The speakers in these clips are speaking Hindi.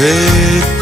हे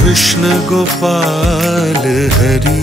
कृष्ण गोपाल हरि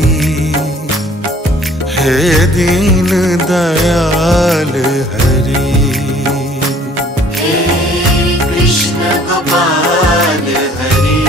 हे दीन दयाल हरि। कृष्ण गोपाल हरि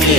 हे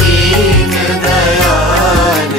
दीन दयाल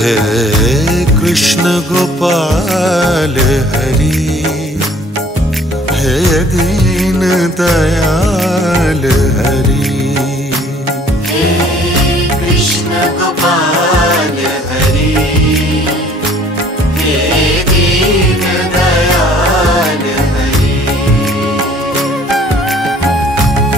हे कृष्ण गोपाल हरि हे दीन दयाल हरि। कृष्ण गोपाल हरि। हे दीन दयाल हरि।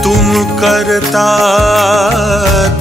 तुम करता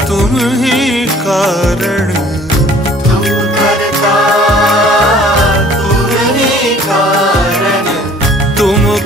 तुम ही कारण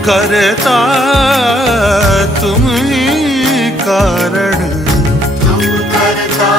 करता तुम ही कारण। तुम करता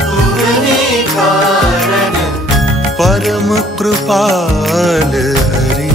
तुम ही कारण। परम कृपाल हरि।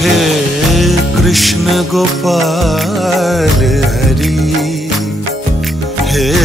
हे हे कृष्ण गोपाल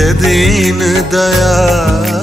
दीन दयाल।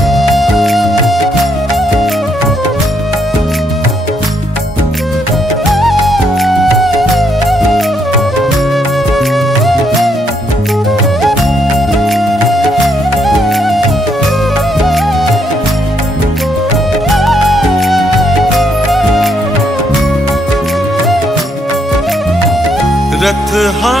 रथ हाके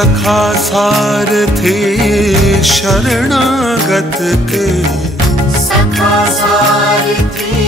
सखा सार सारथी शरणागत के सखा सारथी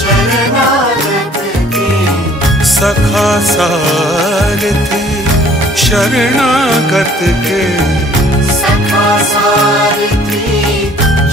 शरणागत के सखा सार सारथी शरणागत के सखा सारथी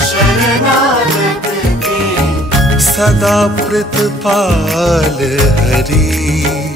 शरणागत के सदा प्रतिपाल हरि।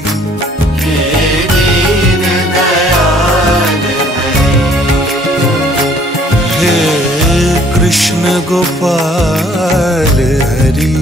कृष्ण गोपाल हरी।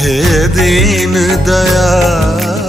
हे दीन दयाल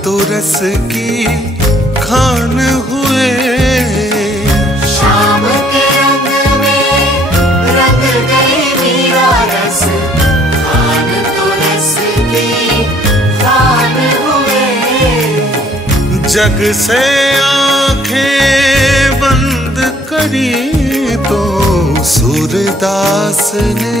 से आँखें बंद करी तो सूरदास ने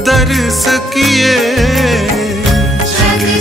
दर्श किए।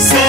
से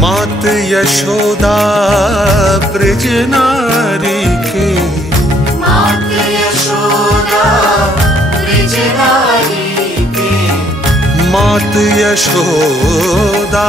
मात यशोदा ब्रजना मात यशोदा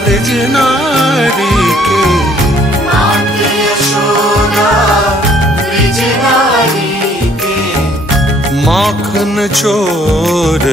ब्रज नारी के। मात यशोदा ब्रज नारी के माखन चोर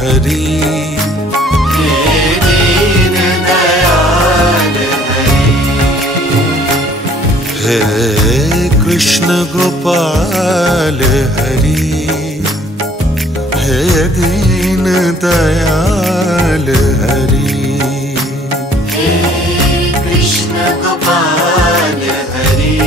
हरी। हे हे कृष्ण गोपाल हरि। हे दीन दयाल हरि। हे कृष्ण गोपाल हरि।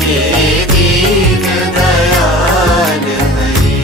हे दीन दयाल हरि।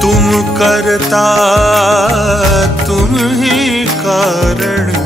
तुम करता तुम ही कारण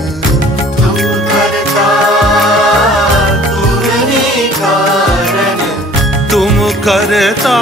करता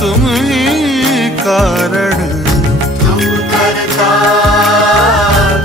तुम ही कारण। तुम करता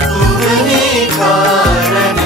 तुम ही कारण।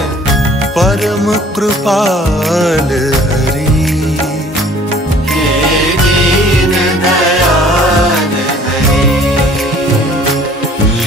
परम कृपाल हरि।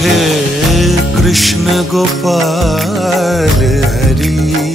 हे हे कृष्ण गोपाल हरि।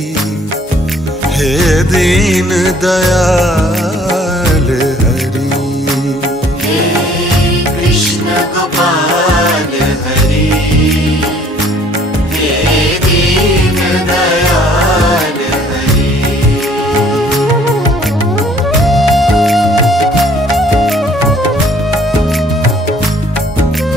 दीन दयाल।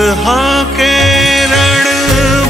रथ हाके रण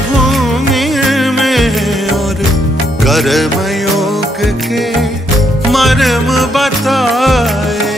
भूमि के में और कर्म योग के मर्म बताए।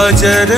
अजर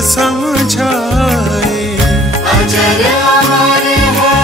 समझाए। अजर अमर है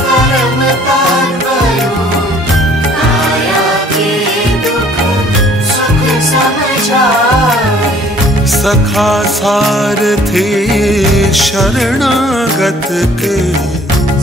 कर्म तात्पर्यो काया के दुख सुख सखा सारथी शरणागत के।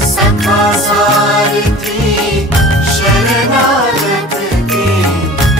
सखा सारथी शरणागत के।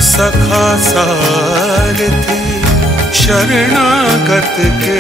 सखा सारथी शरणागत के।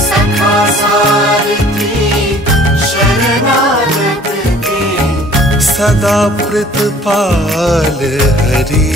सखा सारथी शरणागत के। सदा प्रतिपाल हरि।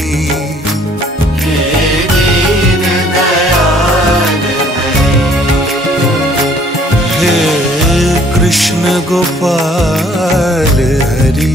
हे हे कृष्ण गोपाल हरि।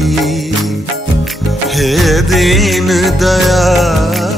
हे दीन दयाल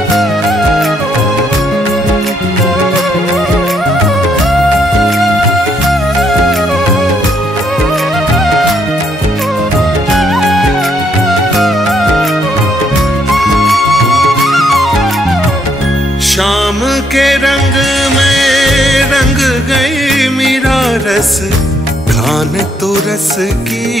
रस की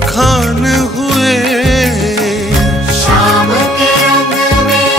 खान हुए। शाम के रंग में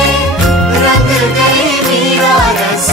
रंग गई मीरा रस।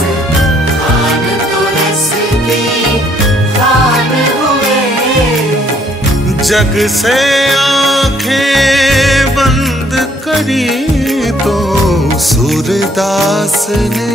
खान तो रस की खान हुए। जग से आँखें बंद करी तो सूरदास ने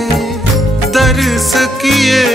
दर्श किए।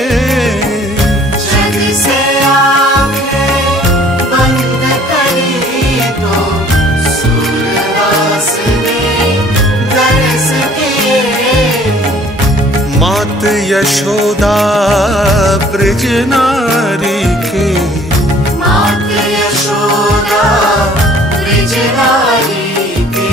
मात यशोदा ब्रज नारी के। मात यशोदा ब्रिजनारी के।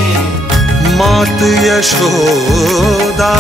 मात यशोदा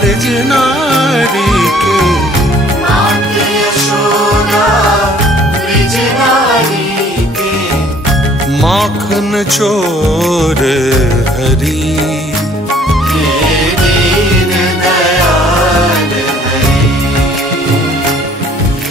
ब्रज नारी चोर हरी।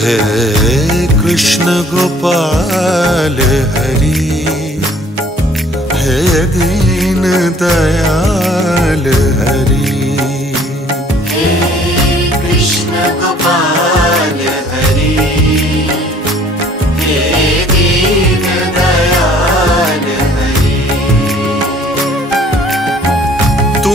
हे कृष्ण गोपाल हरी। हे दीन दयाल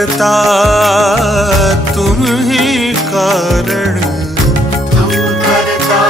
करता तुम ही कारण। तुम करता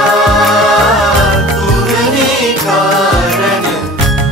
तुम ही कारण।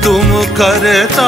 तुम करता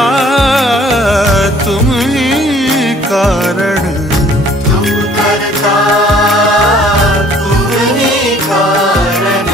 तुम ही कारण। तुम करता तुम ही कारण।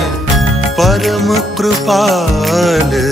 परम कृपाल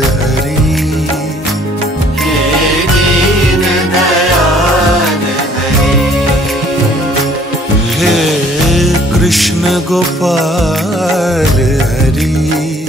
गोपाल हरि।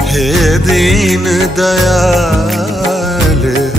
हे दीन दयाल।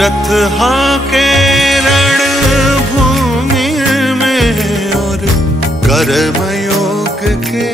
रथ हाके रण भूमि में और कर्मयोग के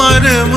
मर्म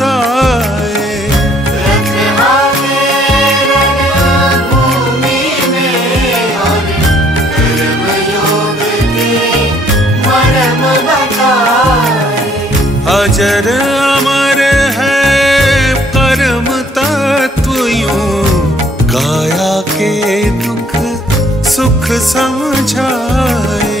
समझाए।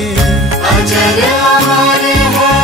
अजर अमर है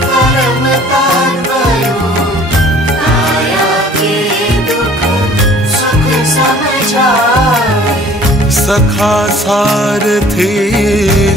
कर्म काया के दुख सुख समझाए। सखा सारथी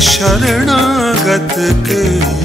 शरणागत के।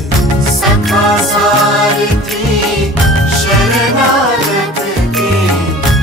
सखा सारथी शरणागत के।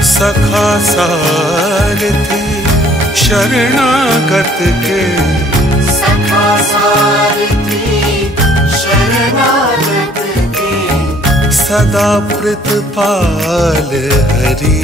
सखा सारथी शरणागत के सखा सारथी शरणागत के सदा प्रतिपाल हरि।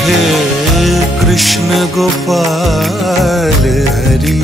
हे हे कृष्ण गोपाल हरि।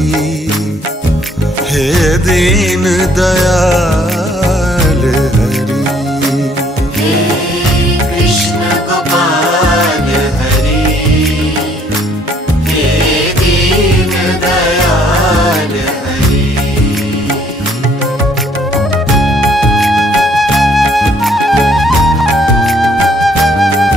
हे दीन दयाल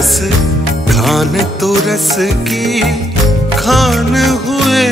रस खान तो रस की खान हुए।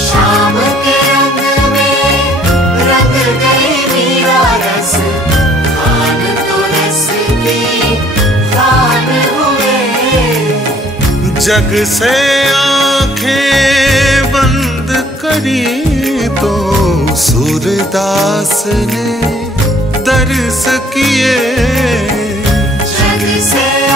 शाम के रंग में रंग गई मीरा रस खान तो रस की खान हुए। जग से आँखें बंद करी तो सूरदास ने दर्श किए।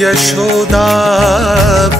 यशोदा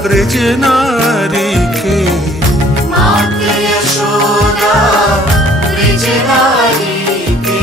ब्रज नारी के। मात यशोदा ब्रिजरारी के।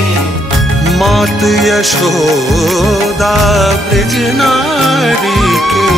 मात यशोदा ब्रज नारी के।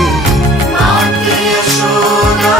मात यशोदा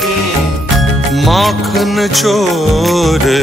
के। माखन चोर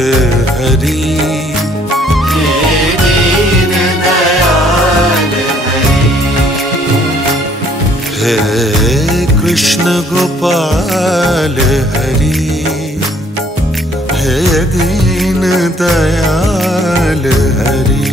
गोपाल हरि। हे दीन दयाल हरि।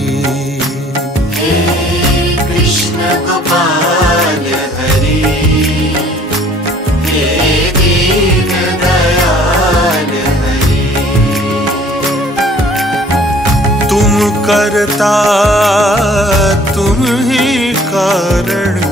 कृष्ण गोपाल हरि हे दीन दयाल हरि तुम करता, तुम ही कारण।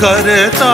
करता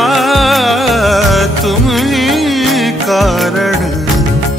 तुम ही कारण।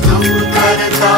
तुम करता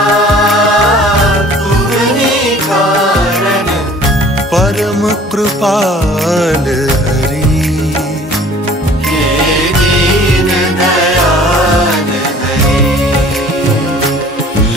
तुम ही कारण। परम कृपाल हरि।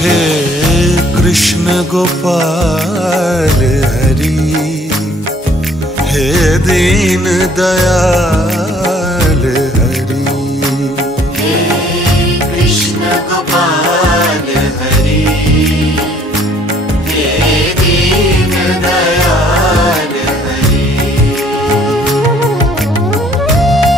हे हे कृष्ण गोपाल। दीन दयाल।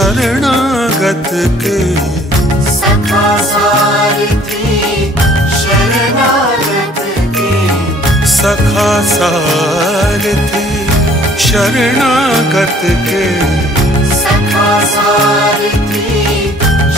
शरणागत के सखा सारथी शरणागत के सखा सारथी शरणागत के सखा सारथी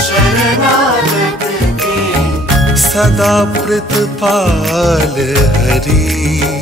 शरणागत के सदा प्रतिपाल हरि।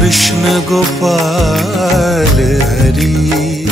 कृष्ण गोपाल हरि।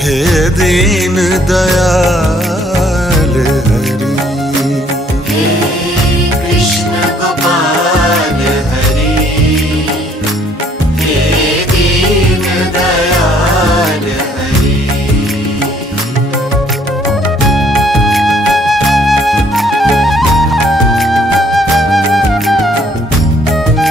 हे दीन दयाल हरि।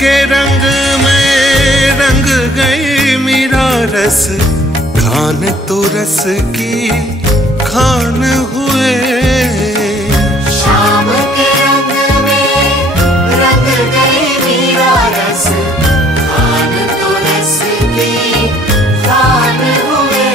के रंग में रंग गई मेरा रस। खान तो रस की खान हुए। शाम के रंग में रंग गई मेरा रस। खान तो रस की खान हुए।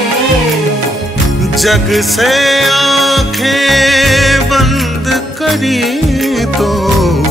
जग से आँखें बंद करी। तो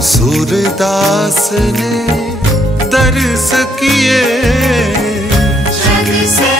सूरदास ने दर्श किए। जग से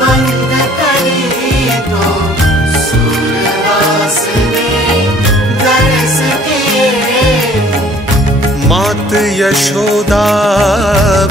बंद करी तो सूरदास ने दर्श किए। मात यशोदा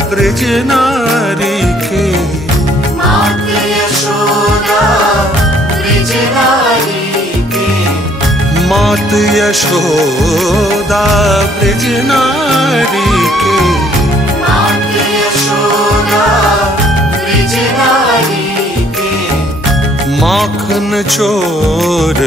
ब्रज मात यशोदा ब्रज नारी के। मात यशोदा ब्रजरानी के। माखन चोर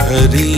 हरी।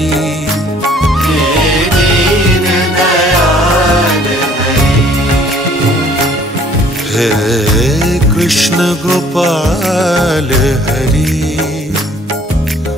हे हे कृष्ण गोपाल हरि।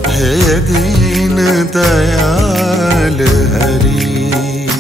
हे दीन दयाल हरि।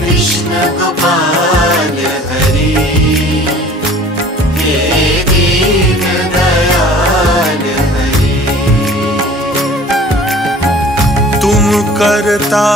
कृष्ण गोपाल हरि। हे दीन दयाल हरि। तुम करता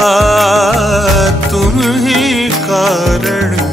तुम ही कारण।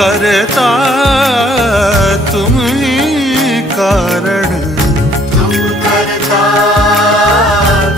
करता तुम ही कारण। तुम करता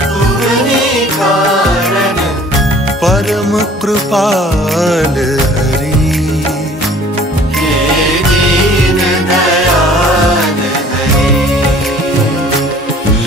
तुम ही कारण। परम कृपाल हरि।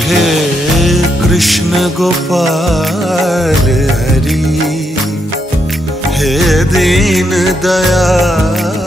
हे हे कृष्ण गोपाल। दीन दयाल।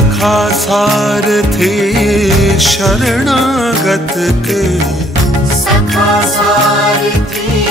सखा सारथी शरणागत के। सखा सारथी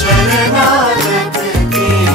शरणागत के।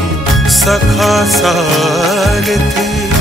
सखा सारथी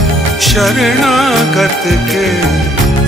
शरणागत के।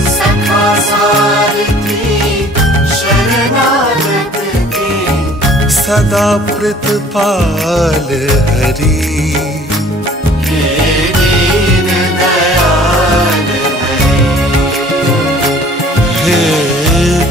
सखा सारथी शरणागत के। सदा प्रतिपाल हरि।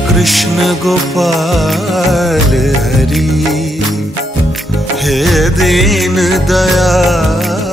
कृष्ण गोपाल हरी। हे दीन दयाल।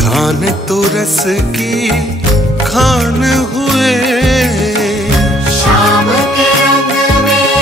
खान तो रस की खान हुए। शाम के रंग में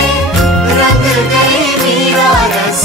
रंग गई मीरा रस।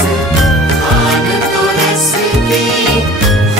खान तो रस की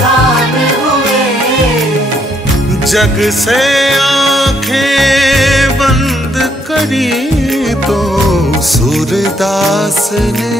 खान हुए। जग से आँखें बंद करी तो सूरदास ने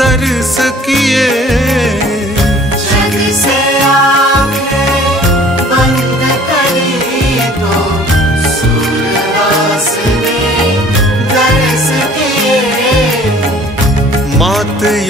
दर्श किए।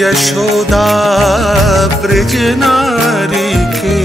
यशोदा ब्रज नारी के।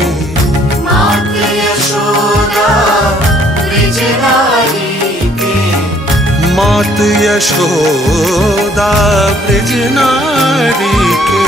मात यशोदा ब्रिज नारी के।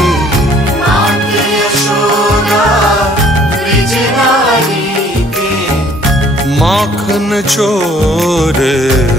माखन चोर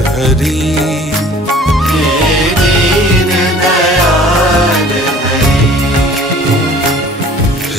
हरी।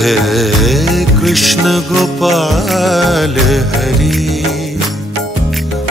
हे कृष्ण गोपाल हरि।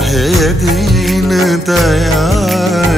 हे दीन दयाल।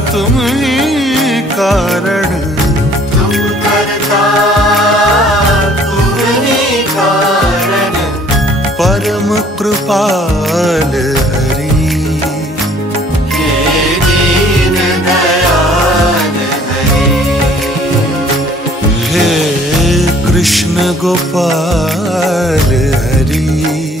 गोपाल हरि।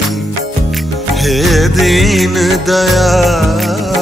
हे दीन दयाल।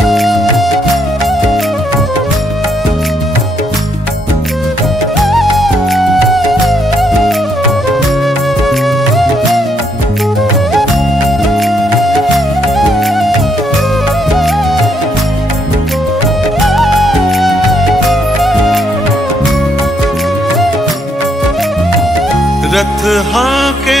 हाके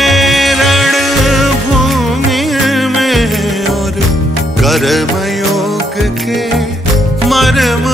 रण भूमि में और कर्मयोग के मर्म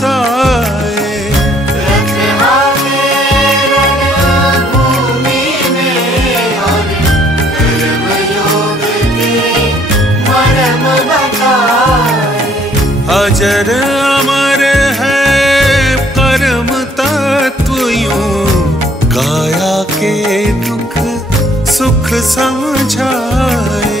समझाए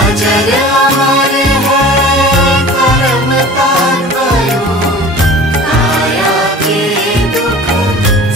अजर अमर है कर्म काया के दुख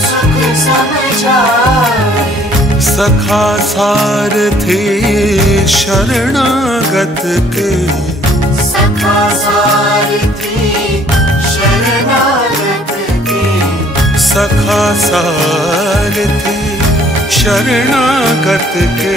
सुख समझाए। सखा सारथी शरणागत के। सखा सारथी शरणागत के। सखा सारथी शरणागत के।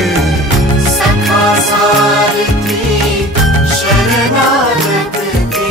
सखा सारथी शरणागत के।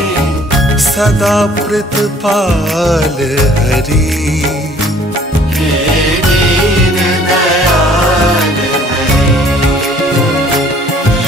सदा प्रतिपाल हरि।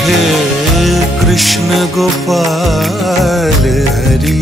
हे हे कृष्ण गोपाल हरि।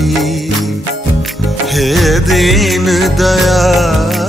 हे दीन दयाल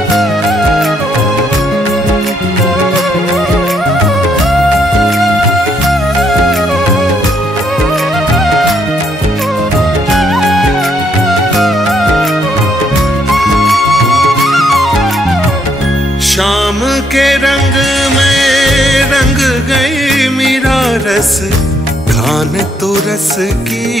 रस की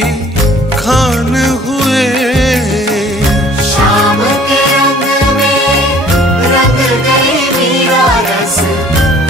खान हुए। शाम के रंग में रंग गई मीरा रस।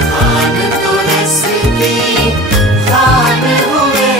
खान तो रस की खान हुए।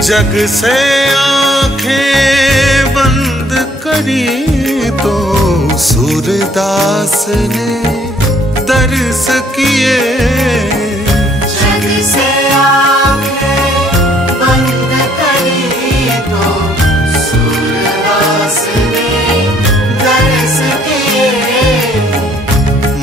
जग से आँखें बंद करी तो सूरदास ने दर्श किए।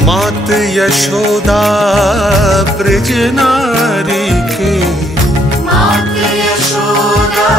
मात यशोदा ब्रज नारी के। मात यशोदा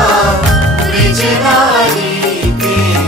ब्रिज नारी के।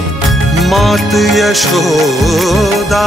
मात यशोदा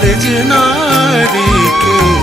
ब्रज नारी के।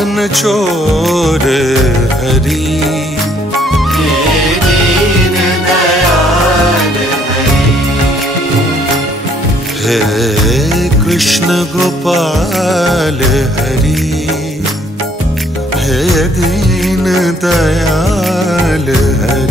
माखन चोर हरी। हे कृष्ण गोपाल हरी। हे दीन दयाल हरी।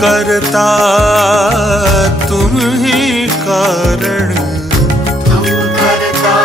करता तुम ही कारण। तुम करता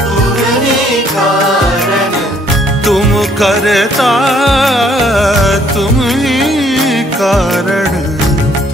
तुम ही कारण। तुम करता तुम ही कारण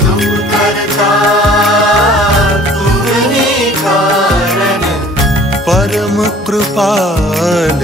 तुम करता तुम ही कारण परम कृपाल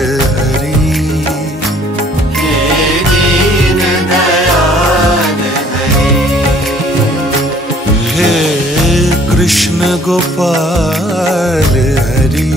गोपाल हरी।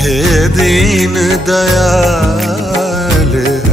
हे दीन दयाल हरी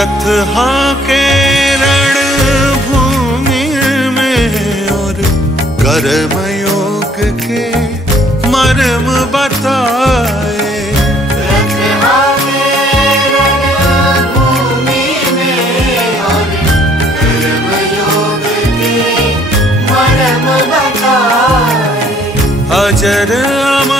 रथ हाके रण भूमि में और कर्मयोग के मर्म बताए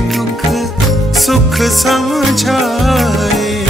दुख सुख समझाए।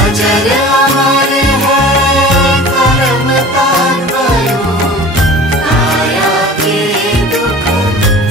अजर अमर है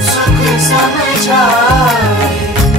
सुख समझाए।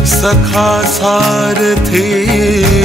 सखा सारथी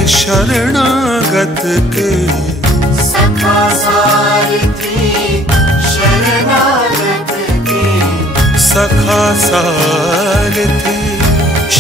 शरणागत के। सखा सारथी शरणागत के। सखा सारथी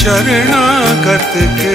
शरणागत के।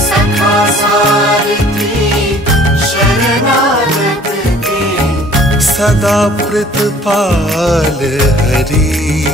सखा सारथी शरणागत के। सदा प्रतिपाल हरी।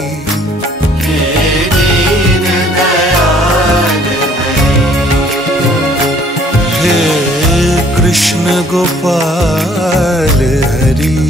हे हे कृष्ण गोपाल हरी।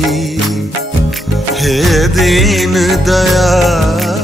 हे दीन दयाल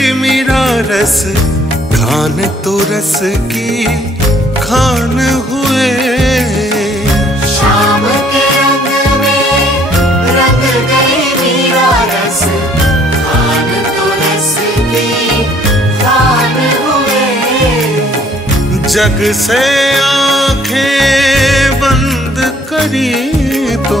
जग से आँखें बंद करी तो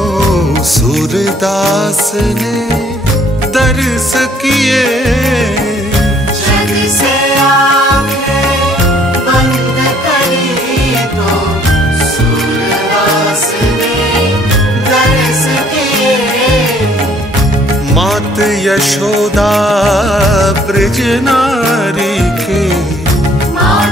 सूरदास ने दर्श किए। जग से आँखें बंद करी तो सूरदास ने दर्श किए। मात यशोदा ब्रज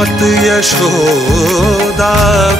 मात यशोदा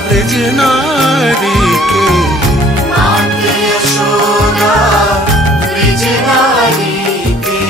ब्रज नारी के। मात यशोदा ब्रिजनारी के।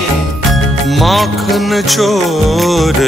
माखन चोर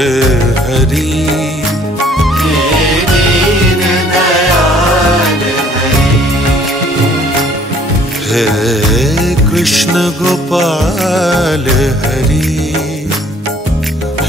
हरी। हे हे कृष्ण गोपाल हरि।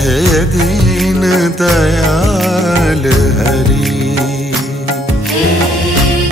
हे दीन दयाल हरि।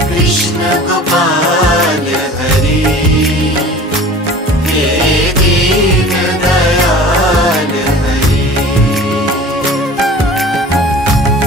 कृष्ण गोपाल हरि। हे दीन दयाल हरि।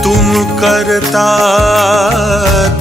तुम करता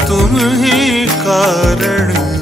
तुम ही कारण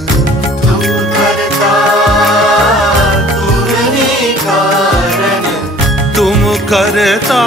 करता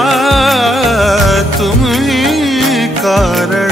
तुम ही कारण।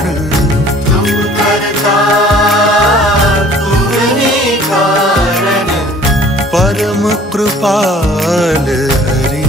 तुम करता तुम ही कारण। परम कृपाल हरि।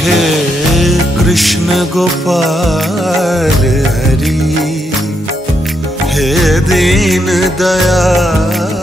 हे हे कृष्ण गोपाल दीन दयाल।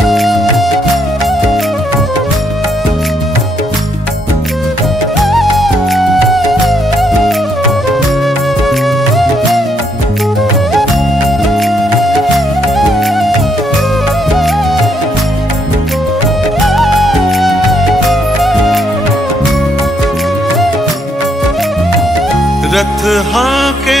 रथ हाके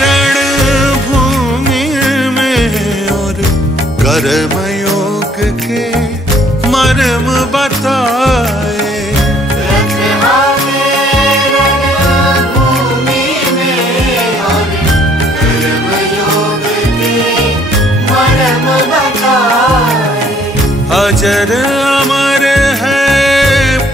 रण भूमि में और कर्मयोग के मर्म बताए।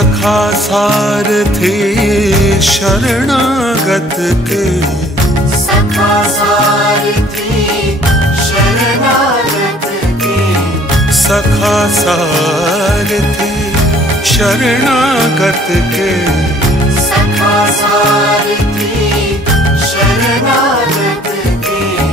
सखा सार सारथी शरणागत के। सखा सारथी शरणागत के। सखा सारथी शरणागत के। सखा सारथी शरणागत के।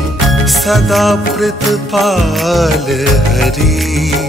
सदा प्रतिपाल हरि।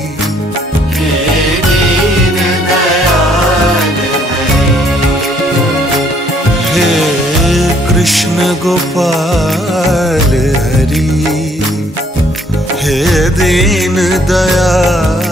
कृष्ण गोपाल हरि। हे दीन दयाल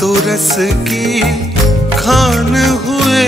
तो रस की खान हुए।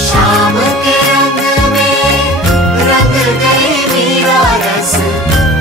शाम के रंग में रंग गई मीरा रस।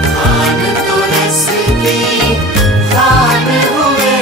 खान तो रस की खान हुए।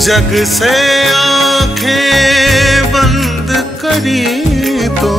जग से आँखें बंद करी तो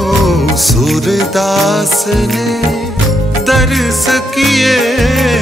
सूरदास ने दर्श किए।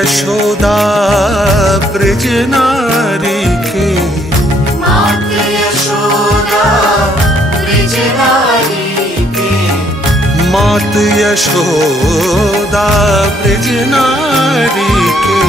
यशोदा ब्रज नारी के। मात यशोदा ब्रिज नारी के। मात यशोदा ब्रज नारी के।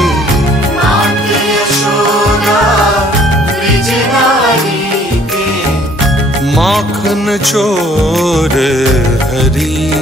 मात यशोदा ब्रिज नारी के। माखन चोर हरी।